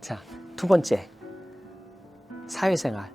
자, 두 번째. 사회생활.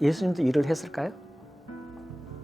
예수님도 일을 했을까요?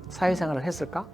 사회생활을 했을까?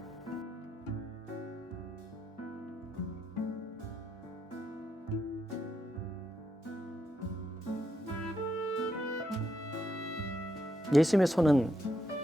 예수님의 손은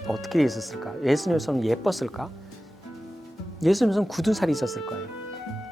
어떻게 있었을까? 예수님의 손은 예뻤을까? 예수님의 손은 굳은 살이 있었을 거예요.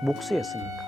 목수였으니까.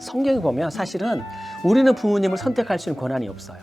성경에 보면 사실은 우리는 부모님을 선택할 수 있는 권한이 없어요.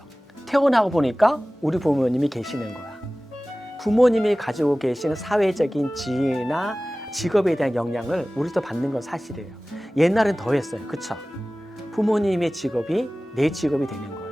태어나고 보니까 우리 부모님이 계시는 거야. 부모님이 가지고 계시는 사회적인 지위나 직업에 대한 영향을 우리도 받는 건 사실이에요. 옛날엔 더 했어요. 그쵸? 부모님의 직업이 내 직업이 되는 거예요.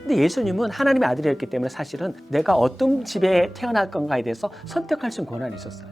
근데 예수님은 하나님의 아들이었기 때문에 사실은 내가 어떤 집에 태어날 건가에 대해서 선택할 수 있는 권한이 있었어요.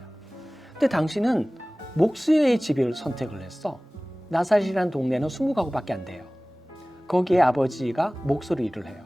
근데 당신은 목수의 집을 선택을 했어. 나사렛이라는 동네는 20가구밖에 안 돼요. 거기에 아버지가 목소리 일을 해요.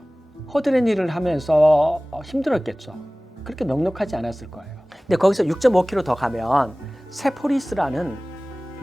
허드렛 일을 하면서 힘들었겠죠. 그렇게 넉넉하지 않았을 거예요. 근데 거기서 6.5km 더 가면 세포리스라는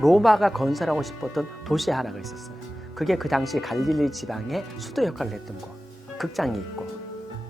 로마가 건설하고 싶었던 도시 하나가 있었어요. 그게 그 당시 갈릴리 지방의 수도 역할을 했던 곳. 극장이 있고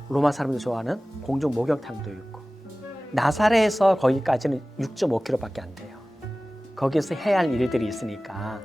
로마 사람들 좋아하는 공중 목욕탕도 있고 나사렛에서 거기까지는 6.5km밖에 안 돼요. 거기서 해야 할 일들이 있으니까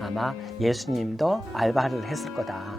아마 예수님도 알바를 했을 거다.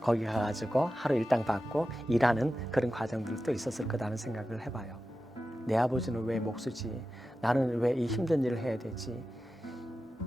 거기 가가지고 하루 일당 받고 일하는 그런 과정들도 있었을 거다는 생각을 해봐요. 내 아버지는 왜 목수지? 나는 왜 이 힘든 일을 해야 되지?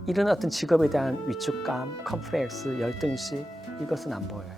이런 어떤 직업에 대한 위축감, 컴플렉스, 열등시 이것은 안 보여요.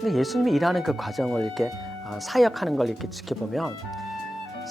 근데 예수님이 일하는 그 과정을 이렇게 어, 사역하는 걸 이렇게 지켜보면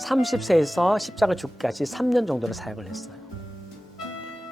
30세에서 십자가 죽기까지 3년 정도를 사역을 했어요.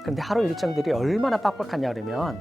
그런데 하루 일정들이 얼마나 빡빡하냐 그러면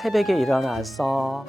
새벽에 일어나서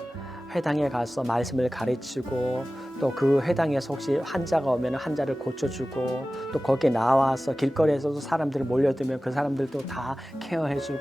회당에 가서 말씀을 가르치고 또 그 회당에서 혹시 환자가 오면 환자를 고쳐주고 또 거기에 나와서 길거리에서도 사람들이 몰려들면 그 사람들도 다 케어해주고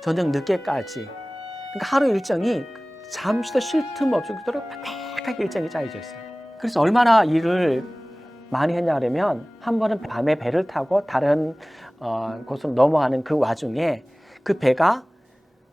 저녁 늦게까지 그러니까 하루 일정이 잠시도 쉴 틈 없이 그토록 빡빡하게 일정이 짜여져 있어요. 그래서 얼마나 일을 많이 했냐 그러면 한 번은 밤에 배를 타고 다른 어, 곳으로 넘어가는 그 와중에 그 배가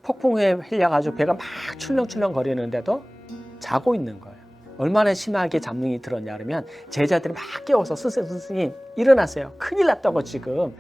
폭풍에 흘려가지고 배가 막 출렁출렁 거리는데도 자고 있는 거예요. 얼마나 심하게 잡능이 들었냐 그러면 제자들이 막 깨워서 스승 스승님 일어나세요. 큰일 났다고 지금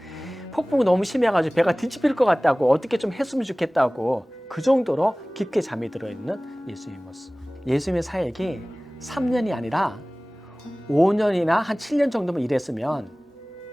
폭풍이 너무 심해가지고 배가 뒤집힐 것 같다고 어떻게 좀 했으면 좋겠다고 그 정도로 깊게 잠이 들어있는 예수님의 모습. 예수님의 사역이 3년이 아니라 5년이나 한 7년 정도만 일했으면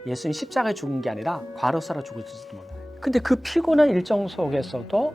예수님 십자가에 죽은 게 아니라 과로사로 죽었을지도 몰라요. 근데 그 피곤한 일정 속에서도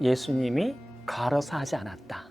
예수님이 과로사하지 않았다.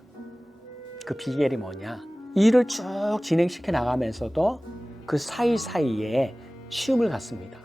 그 비결이 뭐냐? 일을 쭉 진행시켜 나가면서도 그 사이사이에 쉬움을 갖습니다.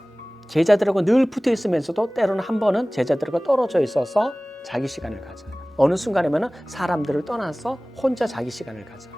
제자들하고 늘 붙어 있으면서도 때로는 한 번은 제자들과 떨어져 있어서 자기 시간을 가져요. 어느 순간에는 사람들을 떠나서 혼자 자기 시간을 가져요.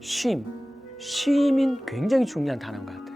쉼. 쉼인 굉장히 중요한 단어인 것 같아요.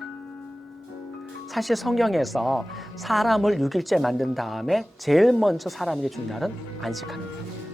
사실 성경에서 사람을 6일째 만든 다음에 제일 먼저 사람에게 준 날은 안식하는 날이에요.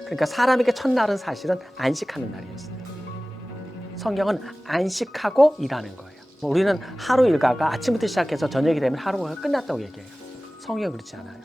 그러니까 사람에게 첫날은 사실은 안식하는 날이었어요. 성경은 안식하고 일하는 거예요. 우리는 하루 일과가 아침부터 시작해서 저녁이 되면 하루가 끝났다고 얘기해요. 성경은 그렇지 않아요.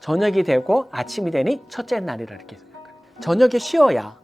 저녁이 되고 아침이 되니 첫째 날이라 이렇게 생각해요. 저녁에 쉬어야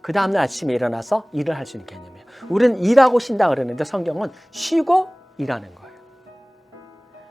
그 다음날 아침에 일어나서 일을 할 수 있는 개념이에요. 우리는 일하고 쉰다 그러는데 성경은 쉬고 일하는 거예요.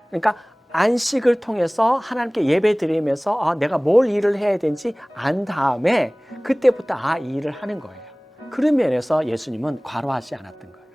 그러니까 안식을 통해서 하나님께 예배 드리면서 아, 내가 뭘 일을 해야 되는지 안 다음에 그때부터 아, 이 일을 하는 거예요. 그런 면에서 예수님은 과로하지 않았던 거예요.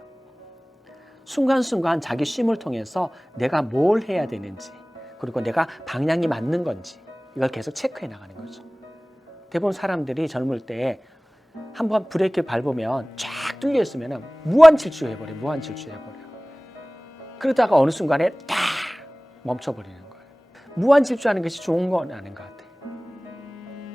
순간순간 자기 쉼을 통해서 내가 뭘 해야 되는지 그리고 내가 방향이 맞는 건지 이걸 계속 체크해 나가는 거죠. 대부분 사람들이 젊을 때 한번 브레이크 밟으면 쫙 뚫려 있으면 무한 질주해버려, 무한 질주해버려. 그러다가 어느 순간에 딱 멈춰버리는 거예요. 무한 질주하는 것이 좋은 건 아닌 것 같아요.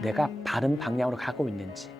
내가 바른 방향으로 가고 있는지.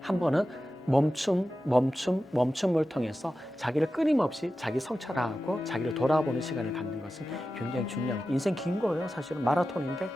한 번은 멈춤, 멈춤, 멈춤을 통해서 자기를 끊임없이 자기 성찰하고 자기를 돌아보는 시간을 갖는 것은 굉장히 중요한 인생 긴 거예요. 사실은 마라톤인데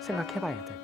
생각해봐야 돼요.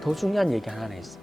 더 중요한 얘기 하나 있어요.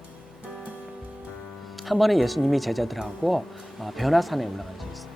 한 번에 예수님이 제자들하고 어, 변화산에 올라간 적이 있어요.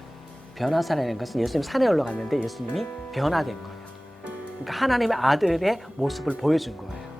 변화산이라는 것은 예수님 산에 올라갔는데 예수님이 변화된 거예요. 그러니까 하나님의 아들의 모습을 보여준 거예요.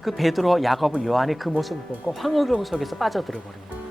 그 베드로, 야고보, 요한이 그 모습을 보고 황홀경 속에서 빠져들어 버린 거예요.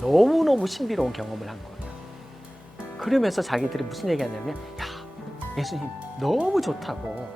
너무 너무 신비로운 경험을 한 거예요. 그러면서 자기들이 무슨 얘기하냐면 야 예수님 너무 좋다고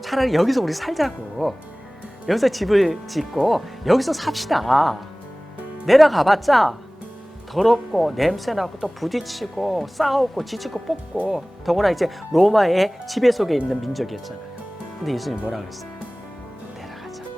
차라리 여기서 우리 살자고 여기서 집을 짓고 여기서 삽시다. 내려가봤자 더럽고 냄새나고 또 부딪히고 싸우고 지치고 뽑고 더구나 이제 로마의 지배 속에 있는 민족이었잖아요. 근데 예수님 뭐라 그랬어요? 내려가자고.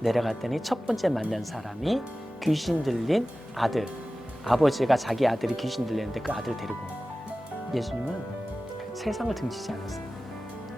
내려갔더니 첫 번째 만난 사람이 귀신 들린 아들. 아버지가 자기 아들이 귀신 들렸는데 그 아들 데리고 온 거예요. 예수님은 세상을 등지지 않았어요.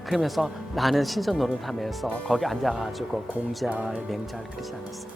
그러면서 나는 신선 노릇하면서 거기 앉아가지고 공잘, 맹잘 그러지 않았어요.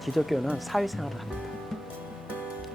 기독교는 사회생활을 합니다.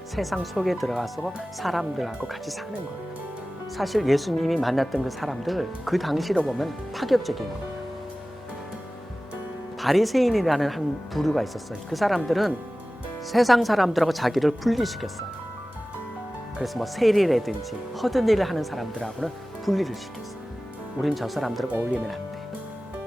세상 속에 들어가서 사람들하고 같이 사는 거예요. 사실 예수님이 만났던 그 사람들 그 당시로 보면 파격적인 거예요. 바리새인이라는 한 부류가 있었어요. 그 사람들은 세상 사람들하고 자기를 분리시켰어요. 그래서 뭐 세리라든지 허든 일을 하는 사람들하고는 분리를 시켰어요. 우린 저 사람들하고 어울리면 안 돼.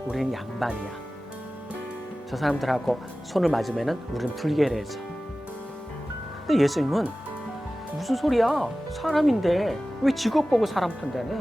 우리는 양반이야. 저 사람들하고 손을 맞으면은 우리는 불결해져. 근데 예수님은 무슨 소리야? 사람인데 왜 직업 보고 사람 판단해?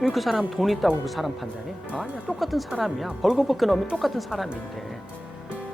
왜 그 사람 돈 있다고 그 사람 판단해? 아니야, 똑같은 사람이야. 벌거벗겨 놓으면 똑같은 사람인데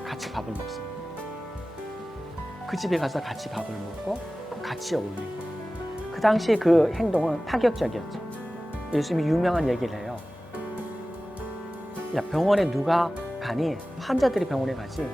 같이 밥을 먹습니다. 그 집에 가서 같이 밥을 먹고 같이 어울리고 그 당시 그 행동은 파격적이었죠. 예수님이 유명한 얘기를 해요. 야 병원에 누가 가니 환자들이 병원에 가지.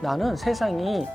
나는 세상이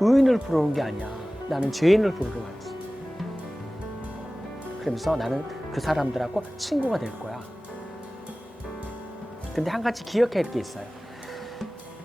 의인을 부르는 게 아니야. 나는 죄인을 부르러 갔지. 그러면서 나는 그 사람들하고 친구가 될 거야. 근데 한 가지 기억해야 할 게 있어요.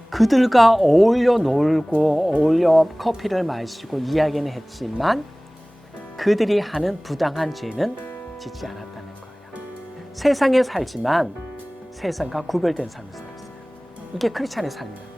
그들과 어울려 놀고 어울려 커피를 마시고 이야기는 했지만 그들이 하는 부당한 죄는 짓지 않았다는 거예요. 세상에 살지만 세상과 구별된 삶을 살았어요. 이게 크리스찬의 삶이라는.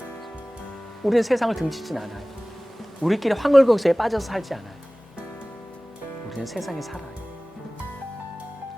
우리는 세상을 등지진 않아요. 우리끼리 황홀경세에 빠져서 살지 않아요. 우리는 세상에 살아요.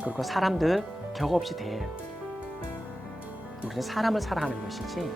그리고 사람들 격 없이 대해요. 우리는 사람을 사랑하는 것이지,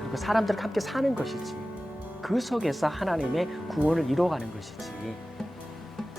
그리고 사람들과 함께 사는 것이지, 그 속에서 하나님의 구원을 이루어가는 것이지,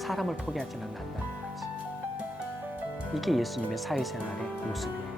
사람을 포기하지는 않는다는 거지. 이게 예수님의 사회생활의 모습이에요.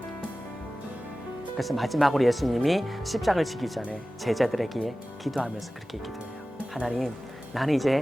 그래서 마지막으로 예수님이 십자가를 지기 전에 제자들에게 기도하면서 그렇게 기도해요. 하나님, 나는 이제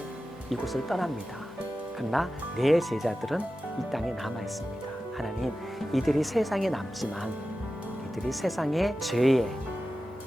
이곳을 떠납니다. 그러나 내 제자들은 이 땅에 남아 있습니다. 하나님, 이들이 세상에 남지만 이들이 세상의 죄에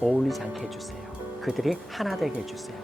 어울리지 않게 해주세요. 그들이 하나 되게 해주세요.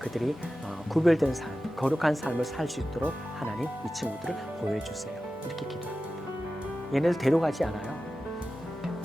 그들이 어, 구별된 삶, 거룩한 삶을 살 수 있도록 하나님 이 친구들을 보여주세요. 이렇게 기도합니다. 얘네들 데려가지 않아요.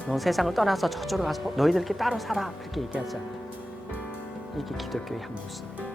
넌 세상을 떠나서 저쪽으로 가서 너희들 께 따로 살아. 그렇게 얘기하지 않아요. 이게 기독교의 한 모습이에요.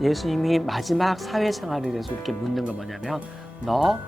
예수님이 마지막 사회생활에 대해서 이렇게 묻는 건 뭐냐면 너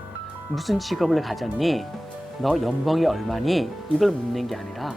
무슨 직업을 가졌니? 너 연봉이 얼마니? 이걸 묻는 게 아니라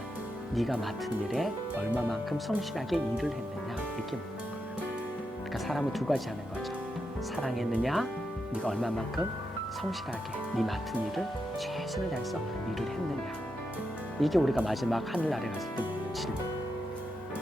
네가 맡은 일에 얼마만큼 성실하게 일을 했느냐 이렇게 묻는 거예요. 그러니까 사람은 두 가지 하는 거죠. 사랑했느냐? 네가 얼마만큼 성실하게 네 맡은 일을 최선을 다해서 일을 했느냐? 이게 우리가 마지막 하늘나라에 갔을 때 묻는 질문.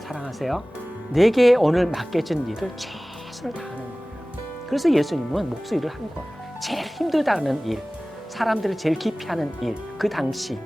사랑하세요? 내게 오늘 맡겨진 일을 최선을 다하는 거예요. 그래서 예수님은 목소리를 한 거예요. 제일 힘들다는 일, 사람들을 제일 기피하는 일, 그 당시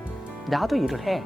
나도 일을 해.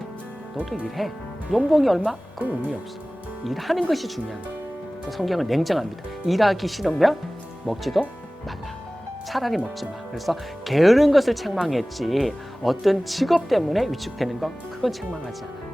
너도 일해. 연봉이 얼마? 그건 의미 없어. 일하는 것이 중요한 거예요. 성경은 냉정합니다. 일하기 싫으면 먹지도 말라. 차라리 먹지 마. 그래서 게으른 것을 책망했지 어떤 직업 때문에 위축되는 건 그건 책망하지 않아요.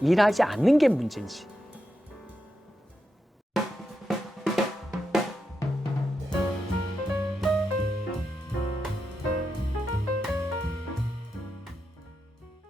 일하지 않는 게 문제인지